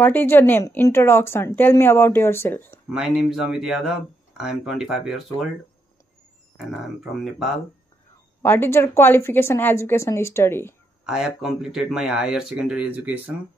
What is your name? Introduction. Tell me about yourself. My name is Amit Yadav. I am 25 years old and I am from Nepal. What is your qualification, education, study? I have completed my higher secondary education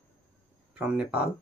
from Nepal.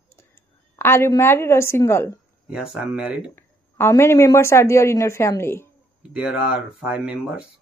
Are you married or single? Yes, I am married. How many members are there in your family? There are five members.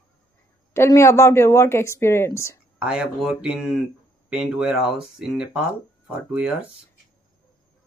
Tell me about your work experience. I have worked in paint warehouse in Nepal for two years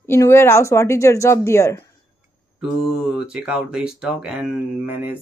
In warehouse, what is your job there? to check out the stock and manage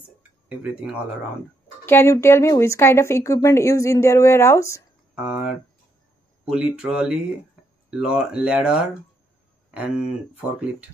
everything all around. Can you tell me which kind of equipment used in their warehouse? Uh, pulley trolley, ladder, and forklift.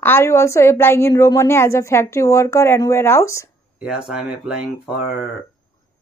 Are you also applying in Romania as a factory worker and warehouse? Yes, I am applying for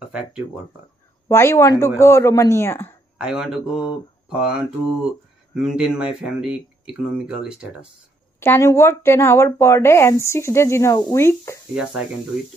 a factory worker. Why you want to And go Romania? I want to go for, to maintain my family economical status. Can you work 10 hours per day and 6 days in a week? Yes, I can do it.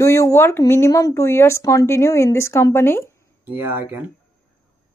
Do you work minimum 2 years continue in this company? Yeah, I can.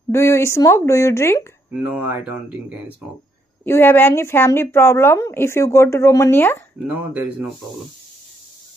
Do you smoke? Do you drink? No, I don't drink any smoke. You have any family problem if you go to Romania? No, there is no problem.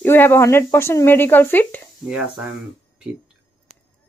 You have 100% medical fit? Yes, I'm fit.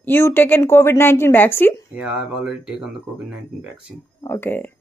You taken COVID-19 vaccine? Yeah, I've already taken the COVID 19 vaccine. Okay.